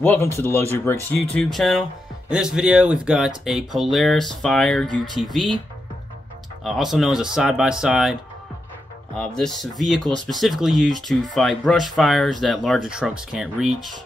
Welcome to the Luxury Bricks YouTube channel. In this video, we've got a Polaris Fire UTV, uh, also known as a side-by-side. -side. Uh, this vehicle is specifically used to fight brush fires that larger trucks can't reach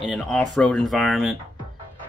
in an off-road environment.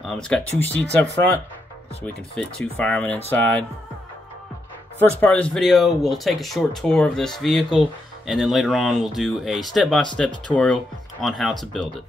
Um, it's got two seats up front, so we can fit two firemen inside. First part of this video, we'll take a short tour of this vehicle, and then later on we'll do a step-by-step -step tutorial on how to build it.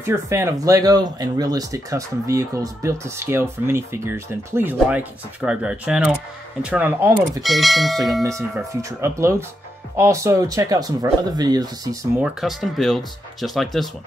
If you're a fan of LEGO and realistic custom vehicles built to scale for minifigures, then please like and subscribe to our channel and turn on all notifications so you don't miss any of our future uploads. Also, check out some of our other videos to see some more custom builds just like this one.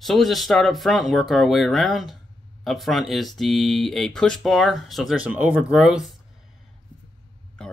So we'll just start up front and work our way around. Up front is the a push bar, so if there's some overgrowth,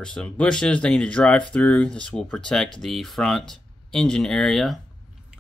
or some bushes they need to drive through. This will protect the front engine area.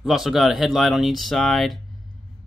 We've also got a headlight on each side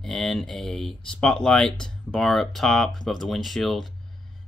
and a spotlight bar up top above the windshield.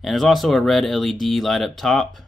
And there's also a red LED light up top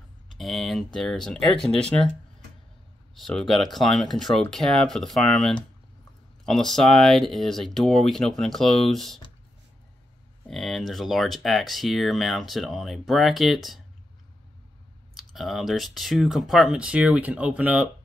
and there's an air conditioner. So we've got a climate controlled cab for the fireman. On the side is a door we can open and close. And there's a large axe here mounted on a bracket. Um, there's two compartments here we can open up.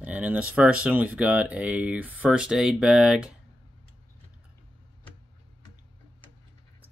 And in this first one, we've got a first aid bag.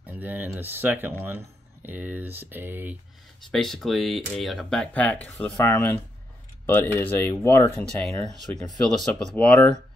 And then in the second one is a, it's basically a like a backpack for the firemen, but it is a water container. So we can fill this up with water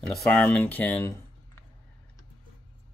and the firemen can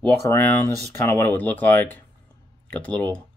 walk around. This is kind of what it would look like. Got the little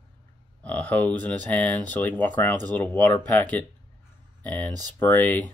uh, hose in his hand so he can walk around with his little water packet and spray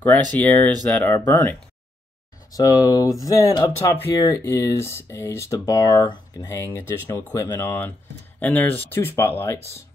grassy areas that are burning. So then up top here is a, just a bar you can hang additional equipment on and there's two spotlights.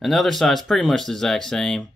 And the other side's pretty much the exact same.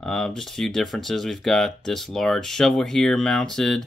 Uh, just a few differences. We've got this large shovel here mounted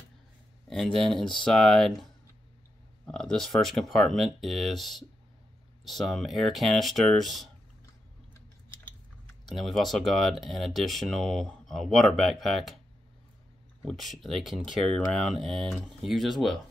and then inside uh, this first compartment is some air canisters. And then we've also got an additional uh, water backpack, which they can carry around and use as well.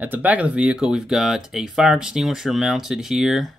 At the back of the vehicle, we've got a fire extinguisher mounted here.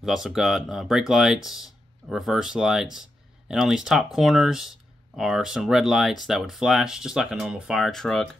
We've also got uh, brake lights, reverse lights, and on these top corners are some red lights that would flash just like a normal fire truck.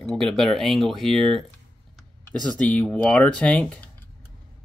We'll get a better angle here. This is the water tank.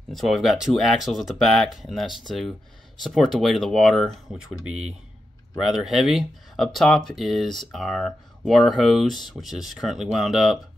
That's why we've got two axles at the back, and that's to support the weight of the water, which would be rather heavy. Up top is our water hose, which is currently wound up.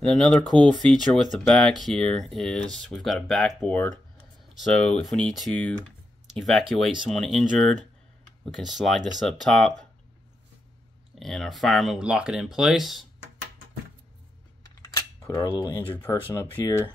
And another cool feature with the back here is we've got a backboard. So if we need to evacuate someone injured, we can slide this up top and our fireman would lock it in place. Put our little injured person up here.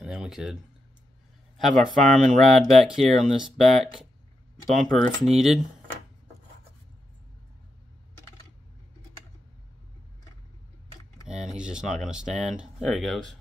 And then we could have our fireman ride back here on this back bumper if needed. And he's just not going to stand. There he goes.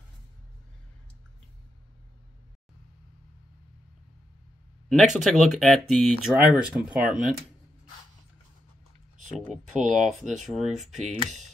Next, we'll take a look at the driver's compartment. So we'll pull off this roof piece.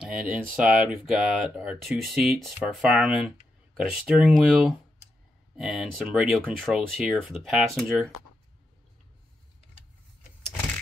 And inside we've got our two seats for our fireman, Got a steering wheel and some radio controls here for the passenger.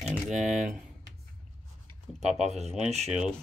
And then pop off his windshield.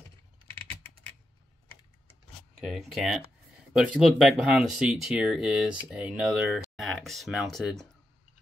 Okay, can't. But if you look back behind the seat here is another axe mounted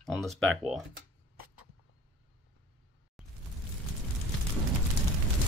on this back wall.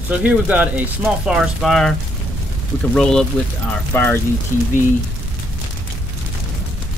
So here we've got a small forest fire. We can roll up with our fire UTV.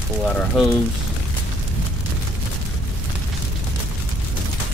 Pull out our hose.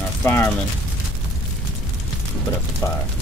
Our firemen put up the fire.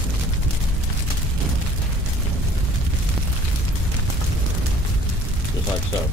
So.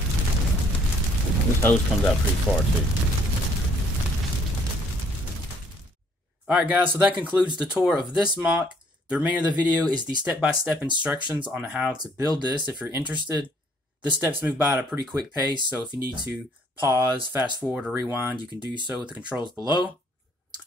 This hose comes out pretty far too. Alright guys, so that concludes the tour of this MOC. The remainder of the video is the step-by-step instructions on how to build this if you're interested. The steps move by at a pretty quick pace, so if you need to pause, fast forward, or rewind, you can do so with the controls below.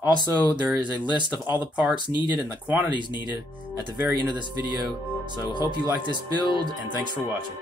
Also, there is a list of all the parts needed and the quantities needed at the very end of this video. So hope you like this build, and thanks for watching.